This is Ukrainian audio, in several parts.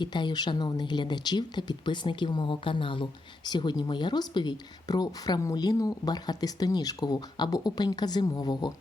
Вітаю шановних глядачів та підписників мого каналу. Сьогодні моя розповідь про фрамуліну бархатистоніжкову або опенька зимового.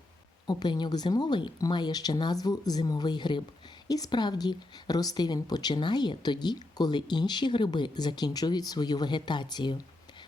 Опеньок зимовий має ще назву зимовий гриб. І справді, рости він починає тоді, коли інші гриби закінчують свою вегетацію.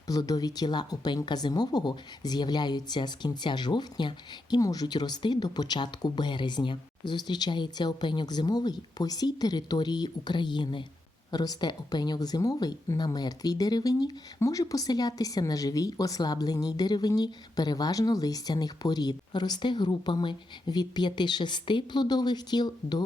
Плодові тіла опенька зимового з'являються з кінця жовтня і можуть рости до початку березня. Зустрічається опеньок зимовий по всій території України. Росте опеньок зимовий на мертвій деревині, може поселятися на живій ослабленій деревині, переважно листяних порід. Росте групами від 5-6 плодових тіл до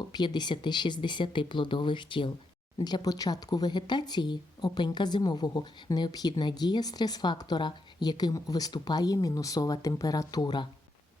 50-60 плодових тіл. Для початку вегетації опенька зимового необхідна дія стрес-фактора, яким виступає мінусова температура.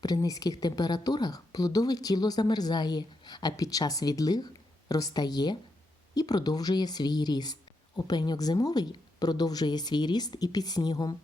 При низьких температурах плодове тіло замерзає, а під час відлиг розтає і продовжує свій ріст. Опеньок зимовий продовжує свій ріст і під снігом.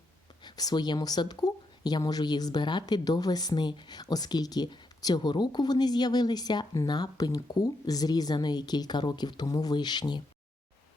В своєму садку я можу їх збирати до весни, оскільки цього року вони з'явилися на пеньку, зрізаної кілька років тому вишні.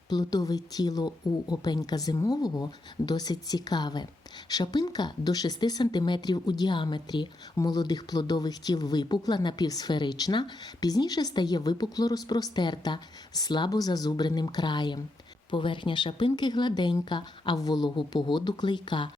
Плодове тіло у опенька зимового досить цікаве. Шапинка до 6 см у діаметрі. Молодих плодових тіл випукла напівсферична, пізніше стає випукло розпростерта слабо зазубреним краєм. Поверхня шапинки гладенька, а в вологу погоду клейка.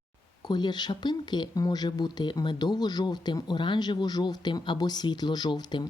Колір шапинки може бути медово-жовтим, оранжево-жовтим або світло-жовтим.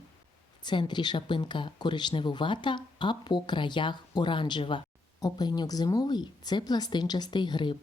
В центрі шапинка коричневувата, а по краях оранжева. Опеньок зимовий це пластинчастий гриб.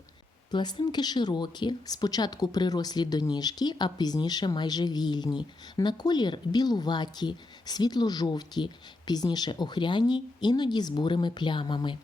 Пластинки широкі, спочатку прирослі до ніжки, а пізніше майже вільні. На колір білуваті, світло-жовті, пізніше охряні, іноді з бурими плямами.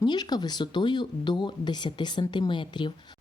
Ніжка висотою до 10 см.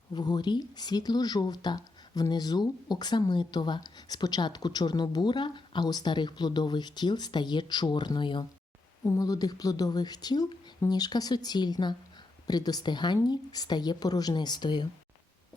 Вгорі світло-жовта, внизу оксамитова, спочатку чорнобура, а у старих плодових тіл стає чорною. У молодих плодових тіл ніжка суцільна, при достиганні стає порожнистою.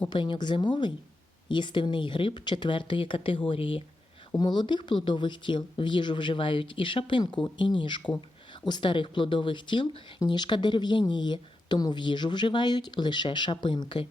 Опеньок зимовий їстивний гриб четвертої категорії. У молодих плодових тіл в їжу вживають і шапинку, і ніжку. У старих плодових тіл ніжка дерев'яніє, тому в їжу вживають лише шапинки.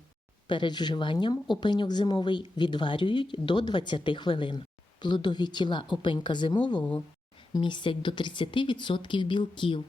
Перед вживанням опеньок зимовий відварюють до 20 хвилин. Плодові тіла опенька зимового містять до 30% білків,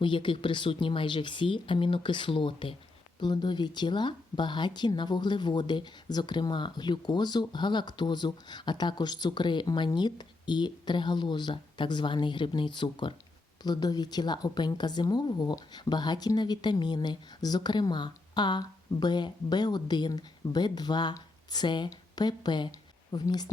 у яких присутні майже всі амінокислоти. Плодові тіла багаті на вуглеводи, зокрема глюкозу, галактозу, а також цукри маніт і трегалоза, так званий грибний цукор. Плодові тіла опенька зимового багаті на вітаміни, зокрема А, Б, В1, В2, С, ПП. Вміст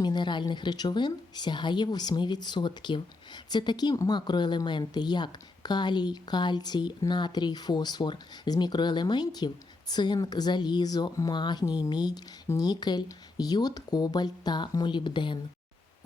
мінеральних речовин сягає 8%. Це такі макроелементи, як калій, кальцій, натрій, фосфор. З мікроелементів цинк, залізо, магній, мідь, нікель, йод, кобальт та молібден.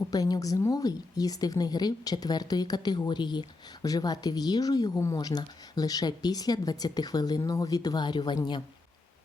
Опеньок зимовий їстивний гриб четвертої категорії. Вживати в їжу його можна лише після 20-хвилинного відварювання.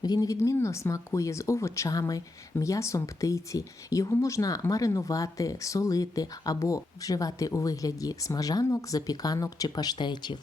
Він відмінно смакує з овочами, м'ясом птиці. Його можна маринувати, солити або вживати у вигляді смажанок, запіканок чи паштетів.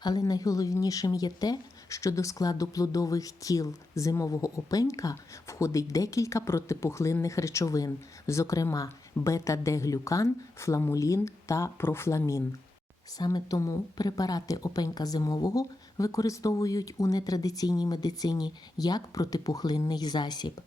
Але найголовнішим є те, що до складу плодових тіл зимового опенька входить декілька протипухлинних речовин, зокрема бета-д-глюкан, фламулін та профламін. Саме тому препарати опенька зимового використовують у нетрадиційній медицині як протипухлинний засіб.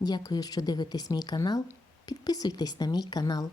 Дякую, що дивитесь мій канал. Підписуйтесь на мій канал.